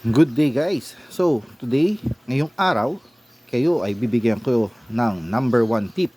Good day guys! So, today, ngayong araw, kayo ay bibigyan ko ng number one tip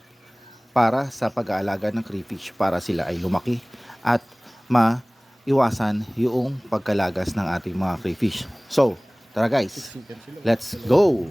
para sa pag-aalaga ng crayfish para sila ay lumaki at maiwasan yung pagkalagas ng ating mga crayfish. So, tara guys, let's go!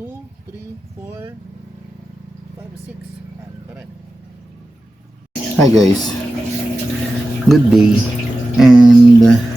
2, 3, 4, 5, 6. Ano pa rin? Hi guys, good day and uh,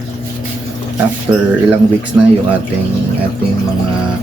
after ilang weeks na yung ating ating mga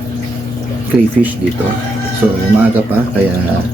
crayfish dito. So umaga pa kaya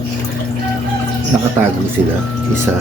nakatago sila isa.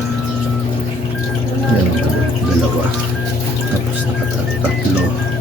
Yan dalawa. Tapos nakatatlo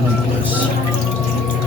tapos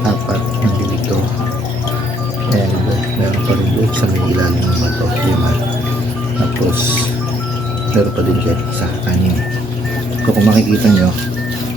apat nandito and uh, meron pa rin doon sa may ilalim ng bato lima tapos meron pa din dyan sa anim so kung makikita nyo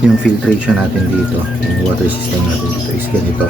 yung filtration natin dito yung water system natin dito is ganito.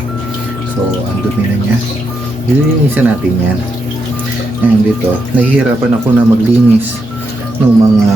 So ang dumi na niya. Ililinisan natin yan. And dito nahihirapan ako na maglinis ng mga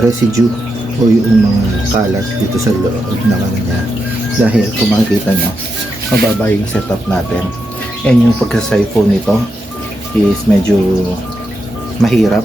residue o yung mga kalat dito sa loob ng ano dahil kung makikita nyo mababa yung setup natin. And yung pagka-siphon nito is medyo mahirap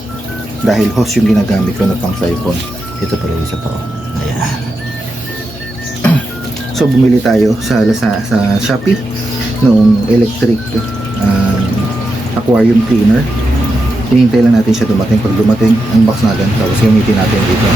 dahil hose yung ginagamit ko na pang siphon ito pala isa pa oh. So bumili tayo sa sa, sa Shopee nung electric um, aquarium cleaner. Hinihintay lang natin siya dumating. Pag dumating unbox natin tapos gamitin natin dito.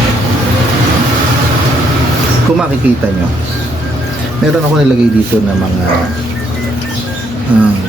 Kung makikita nyo meron ako nilagay dito na mga um,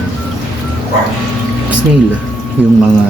snail. Yung mga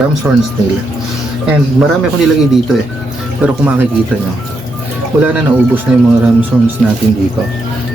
ramshorn snail. And marami ako nilagay dito eh. Pero kung makikita nyo wala na naubos na yung mga ramshorns natin dito.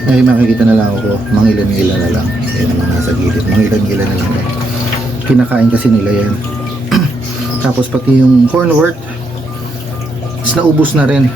Ay makikita na lang ako. Mangilan-ngilan na lang. Yun naman nasa gilid. Mangilan-ngilan na lang. Kinakain kasi nila yan. Tapos pati yung hornwort is naubos na rin.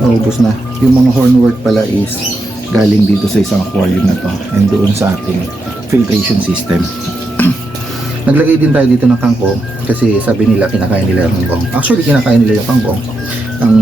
Naubos na. Yung mga hornwort pala is galing dito sa isang aquarium na to and doon sa ating filtration system. Naglagay din tayo dito ng kangkong kasi sabi nila kinakain nila yung kangkong. Actually kinakain nila yung kangkong. Ang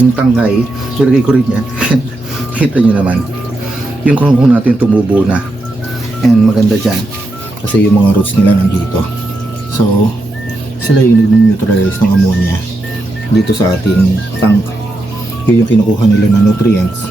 yung tangkay nilagay ko rin yan. Kita nyo naman. Yung kangkong natin tumubo na. And maganda dyan. Kasi yung mga roots nila nandito. So sila yung nag-neutralize ng ammonia dito sa ating tank. Yun yung kinukuha nila na nutrients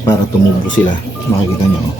para tumubo sila. Makikita nyo.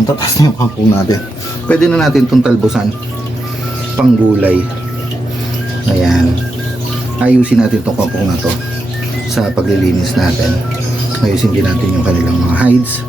Ang tatas na yung kangkong natin. Pwede na natin itong talbusan pang gulay ayan. Ayusin natin itong kangkong na to sa paglilinis natin ayusin din natin yung kanilang mga hides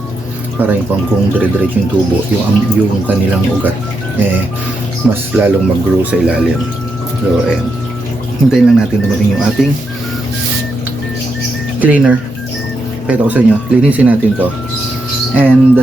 para yung kangkong dire-diretso yung tubo yung, yung kanilang ugat eh mas lalong mag-grow sa ilalim so ayan hintayin lang natin dumating yung ating cleaner Pakita ko sa inyo, linisin natin to. And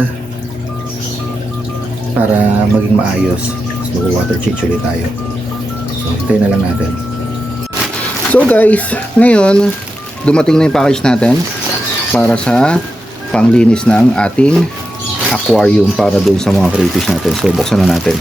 para maging maayos, so water change ulit tayo. So, hintayin na lang natin. So guys, ngayon, dumating na yung package natin para sa panglinis ng ating aquarium para doon sa mga crayfish natin. So, buksan na natin.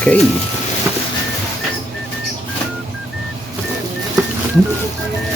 Okay.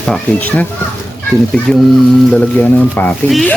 package na tinipid yung lalagyan ng package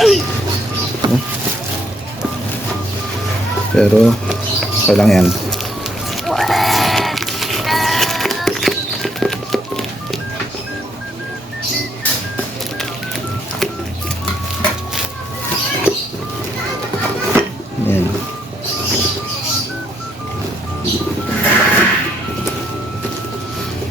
pero pa lang yan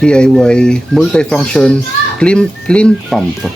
DIY multifunction clean clean pump. Okay.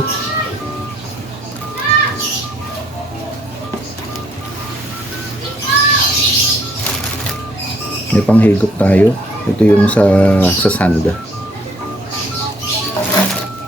Oops. May panghigop tayo. Ito yung sa sa sand.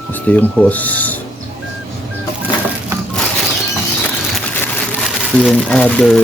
Ito yung hose. Yung other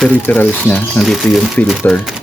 peripherals niya. Nandito yung filter.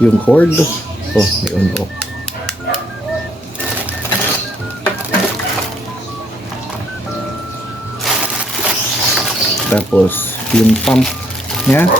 Yung cord oh may on-off Tapos, yung pump niya.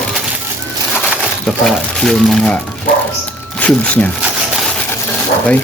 Saka yung mga tubes niya. Okay?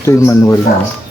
Ito yung manual na.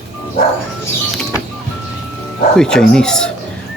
Uy, Chinese.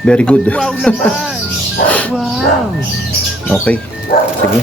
Very good. Wow naman! wow! Okay. Sige.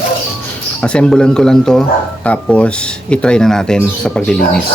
Assemblean ko lang to. Tapos, itry na natin sa paglilinis.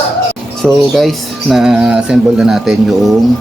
So, guys, na-assemble na natin yung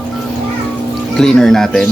cleaner natin.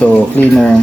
So, cleaner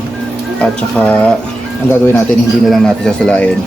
at saka ang gagawin natin, hindi na lang natin sasalain.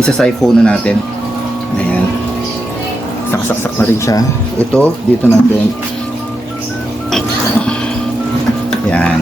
Isa-siphon na natin. Ayan. Saksak-sak na rin siya. Ito, dito natin. Yan.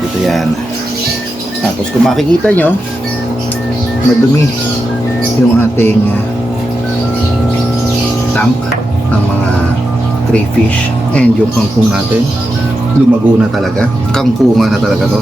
Dito yan. Tapos kung makikita nyo, madumi yung ating uh, tank ng mga crayfish. And yung kangkong natin lumago na talaga. Kangkungan na talaga to.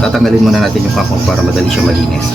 Tatanggalin muna natin yung kangkong para madali siya malinis.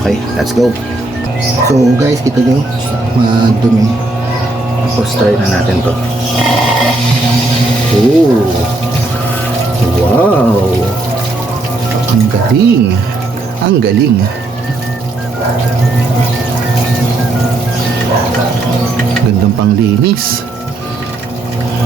Okay let's go. So guys kita nyo madumi. Tapos try na natin to. Oh wow ang galing ang galing Gandang panglinis.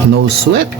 No sweat.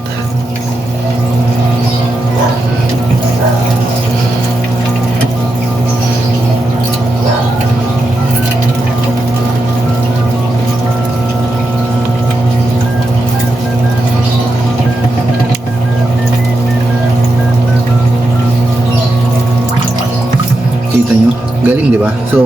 Galing, di ba? So,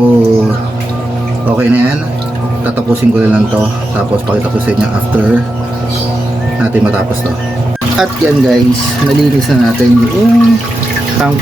okay na yan. Tatapusin ko na lang to. Tapos pakita ko sa inyo after natin matapos to. At yan guys, nalinis na natin yung tank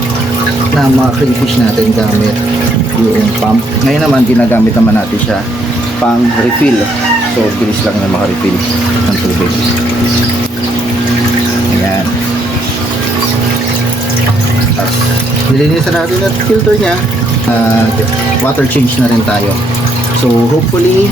na mga crayfish natin gamit yung pump. Ngayon naman, ginagamit naman natin siya pang refill. So, bilis lang na maka-refill ng tubig. Ayan. Tapos, nilinis na natin at filter niya. At water change na rin tayo. So, hopefully,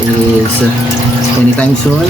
is anytime soon,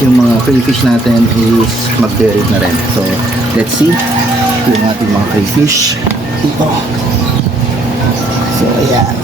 yung mga crayfish natin is mag-buried na rin. So, let's see yung ating mga crayfish dito. So, ayan.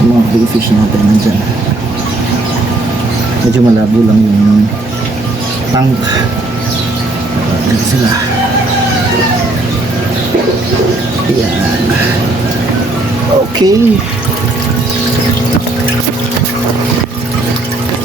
Yung mga crayfish natin nandyan. Medyo malabo lang yung tank. Ayan sila. Ayan. Okay.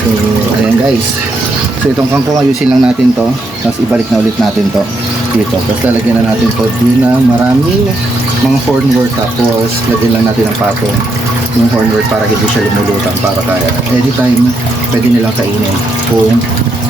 So, ayan guys. So, itong kangkong ayusin lang natin to. Tapos ibalik na ulit natin to dito. Tapos lalagyan na natin to din na maraming mga hornwork. Tapos lagyan lang natin ng patong yung hornwork para hindi siya lumulutang para kaya anytime pwede nilang kainin kung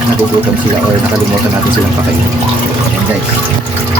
nagugutom sila or nakalimutan natin silang pakainin. Guys.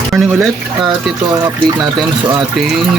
Morning ulit at ito ang update natin sa ating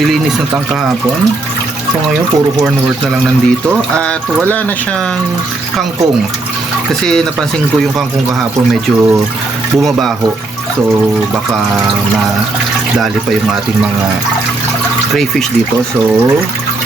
nilinis na tank kahapon. So ngayon puro hornwork na lang nandito at wala na siyang kangkong. Kasi napansin ko yung kangkong kahapon medyo bumabaho. So baka madali pa yung ating mga crayfish dito. So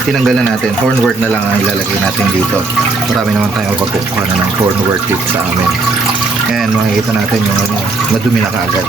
tinanggal na natin. Hornwork na lang ang ilalagay natin dito. Marami naman tayong pagkukuha na ng hornwork dito sa amin. And makikita natin yung ano, madumi na kaagad.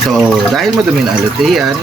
So, dahil madumi na ulit eh, yan,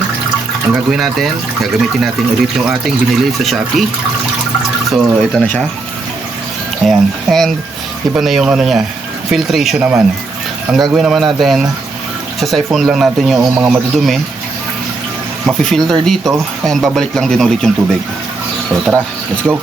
ang gagawin natin, gagamitin natin ulit yung ating binili sa Shopee. So, ito na siya. Ayan. And, iba na yung ano niya, filtration naman. Ang gagawin naman natin, sa siphon lang natin yung mga madudumi. Mafi-filter dito, and babalik lang din ulit yung tubig. So, tara, let's go.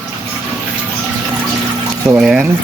So, ayan.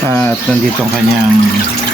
At nandito ang kanyang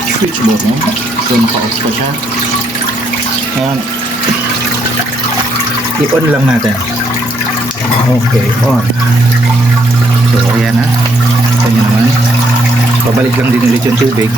switch button. So, naka-off pa siya. Ayan. I-on lang natin. Okay, on. So, ayan. Ito nyo naman. Pabalik lang din ulit yung tubig.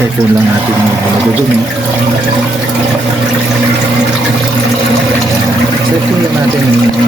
Siphon lang natin yung madudumi. Siphon lang natin yung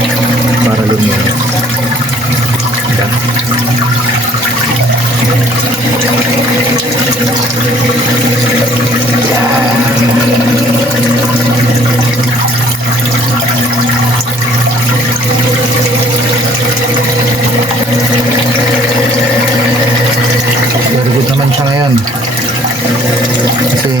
kasi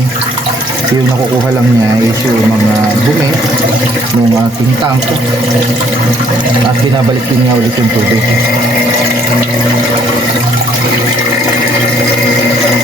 yung nakukuha lang niya is yung mga dumi ng ating tanko at binabalik din niya ulit yung tubig.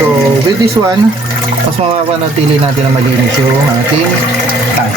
So, with this one, mas mapapanatili natin na malinis yung ating tank.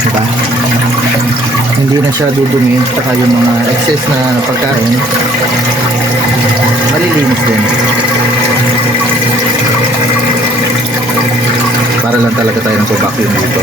Diba? Hindi na siya dudumi, saka yung mga excess na pagkain, malilinis din. Para lang talaga tayo ng vacuum dito.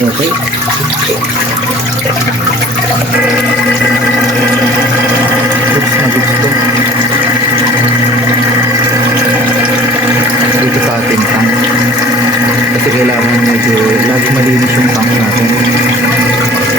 Okay. Oops, nabits to. Dito sa ating tank. Kasi kailangan medyo lagi malinis yung tank natin.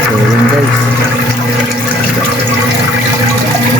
So, yun guys.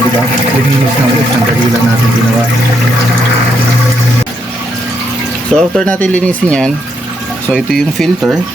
Diba? Linis na ulit. Sandali lang natin ginawa. So, after natin linisin yan, so ito yung filter.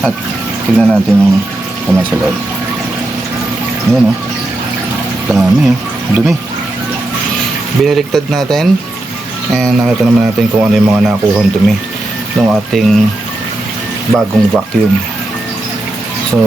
At tingnan natin yung kamay sa loob. Ayan o. Dami o. Dumi. Binaliktad natin. And nakita naman natin kung ano yung mga nakuha dumi ng ating bagong vacuum. So,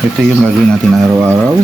ito yung gagawin natin araw-araw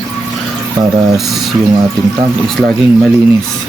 para yung ating tank is laging malinis.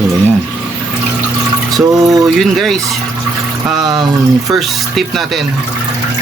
So, ayan. So, yun guys. Ang first tip natin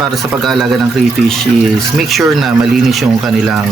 para sa pag-aalaga ng crayfish is make sure na malinis yung kanilang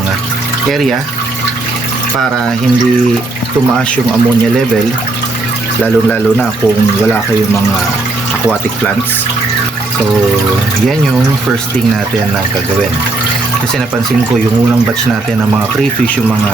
area para hindi tumaas yung ammonia level lalong-lalo na kung wala kayong mga aquatic plants. So, yan yung first thing natin na gagawin. Kasi napansin ko yung unang batch natin ng mga crayfish, yung mga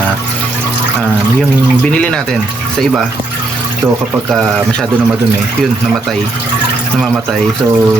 um, yung binili natin sa iba. So, kapag ah, masyado na madumi, yun, namatay. Namamatay. So,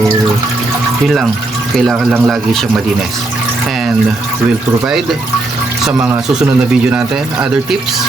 yun lang. Kailangan lang lagi siyang malinis. And we'll provide sa mga susunod na video natin other tips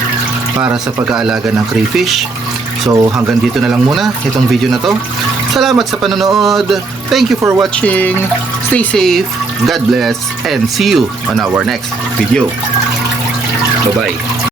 para sa pag-aalaga ng crayfish. So hanggang dito na lang muna itong video na to. Salamat sa panonood. Thank you for watching. Stay safe. God bless. And see you on our next video. Bye-bye.